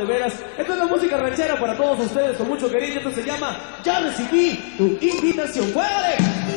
De veras, esta es la música ranchera para todos ustedes con mucho cariño. Esto se llama Ya recibí tu invitación. ¡Fuérale!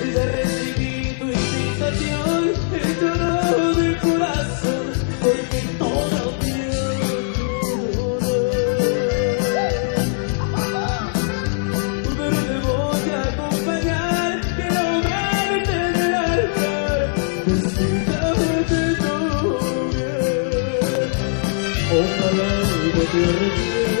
Ojalá no te arrepientas,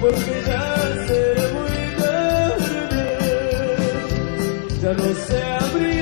porque ya será muy tarde, ya no sé abrir.